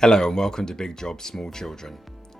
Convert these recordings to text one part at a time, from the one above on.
Hello and welcome to Big Job Small Children.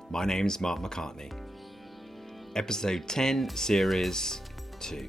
My name is Mark McCartney. Episode 10, Series 2.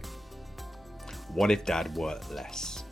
What if Dad worked less?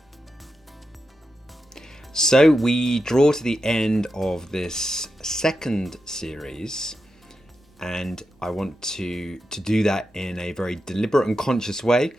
So we draw to the end of this second series, and I want to, to do that in a very deliberate and conscious way.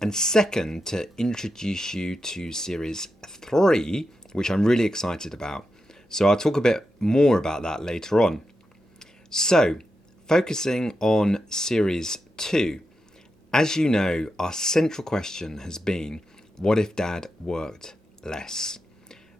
And second, to introduce you to Series 3, which I'm really excited about so I'll talk a bit more about that later on. So, focusing on Series 2, as you know, our central question has been what if dad worked less?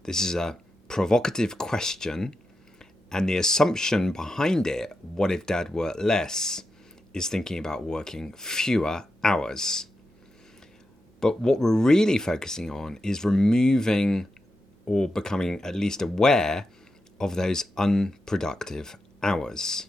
This is a provocative question, and the assumption behind it, what if dad worked less, is thinking about working fewer hours. But what we're really focusing on is removing or becoming at least aware of those unproductive hours.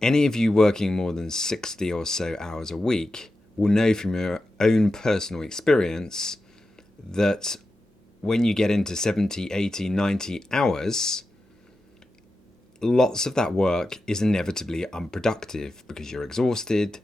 Any of you working more than 60 or so hours a week will know from your own personal experience that when you get into 70, 80, 90 hours, lots of that work is inevitably unproductive because you're exhausted,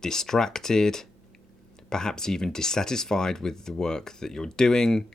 distracted, perhaps even dissatisfied with the work that you're doing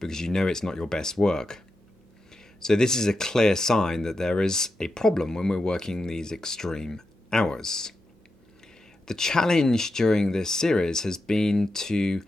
because you know it's not your best work. So, this is a clear sign that there is a problem when we're working these extreme hours. The challenge during this series has been to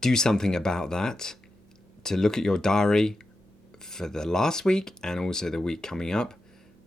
do something about that, to look at your diary for the last week and also the week coming up,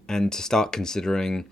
and to start considering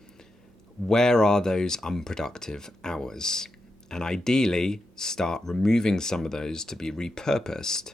where are those unproductive hours. And ideally, start removing some of those to be repurposed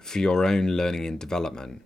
for your own learning and development.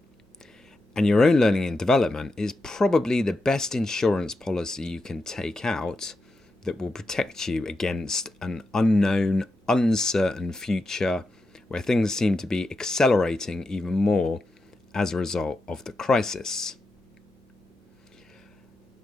And your own learning and development is probably the best insurance policy you can take out that will protect you against an unknown, uncertain future where things seem to be accelerating even more as a result of the crisis.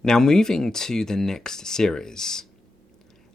Now, moving to the next series,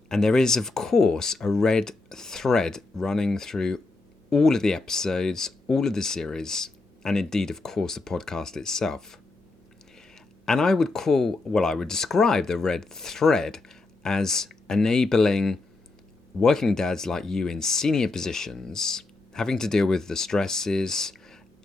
and there is, of course, a red thread running through all of the episodes, all of the series, and indeed, of course, the podcast itself. And I would call, well, I would describe the red thread as enabling working dads like you in senior positions having to deal with the stresses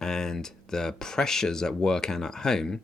and the pressures at work and at home,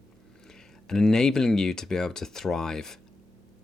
and enabling you to be able to thrive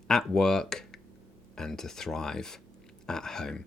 at work and to thrive at home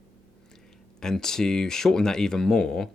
and to shorten that even more,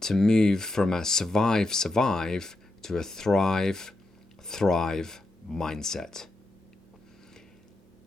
to move from a survive, survive to a thrive, thrive mindset.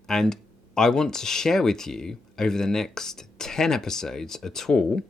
And I want to share with you over the next 10 episodes a tool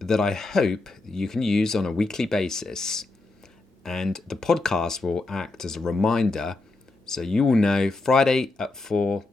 that I hope you can use on a weekly basis. And the podcast will act as a reminder so you will know Friday at 4.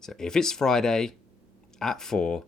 So if it's Friday at 4,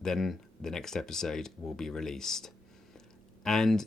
then the next episode will be released. And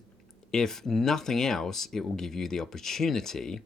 if nothing else, it will give you the opportunity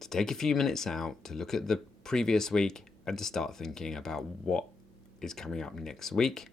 to take a few minutes out to look at the previous week and to start thinking about what is coming up next week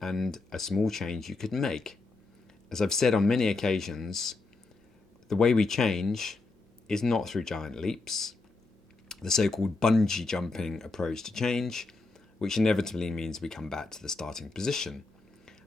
and a small change you could make. As I've said on many occasions, the way we change is not through giant leaps. The so called bungee jumping approach to change which inevitably means we come back to the starting position.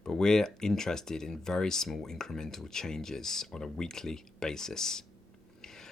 But we're interested in very small incremental changes on a weekly basis.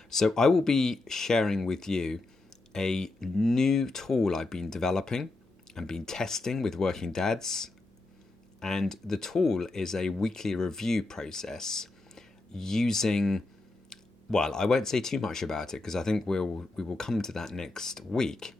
So I will be sharing with you a new tool I've been developing and been testing with working dads. And the tool is a weekly review process using well, I won't say too much about it because I think we'll we will come to that next week.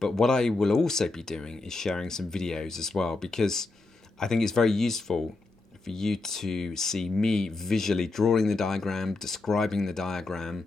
But what I will also be doing is sharing some videos as well because I think it's very useful for you to see me visually drawing the diagram, describing the diagram,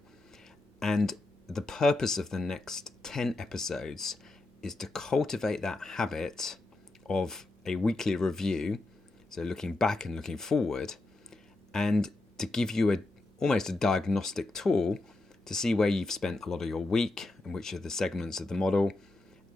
and the purpose of the next 10 episodes is to cultivate that habit of a weekly review, so looking back and looking forward, and to give you a almost a diagnostic tool to see where you've spent a lot of your week and which are the segments of the model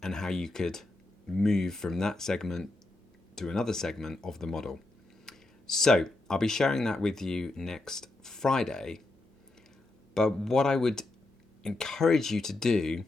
and how you could move from that segment to another segment of the model. So, I'll be sharing that with you next Friday. But what I would encourage you to do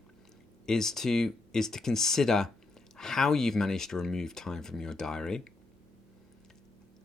is to is to consider how you've managed to remove time from your diary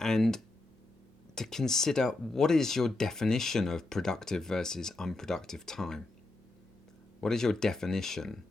and to consider what is your definition of productive versus unproductive time. What is your definition?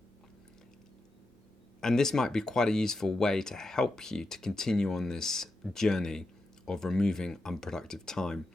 And this might be quite a useful way to help you to continue on this journey of removing unproductive time.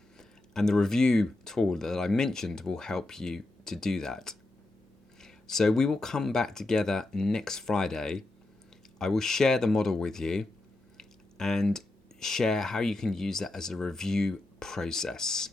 And the review tool that I mentioned will help you to do that. So we will come back together next Friday. I will share the model with you and share how you can use that as a review process.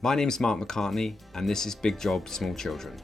My name is Mark McCartney, and this is Big Job Small Children.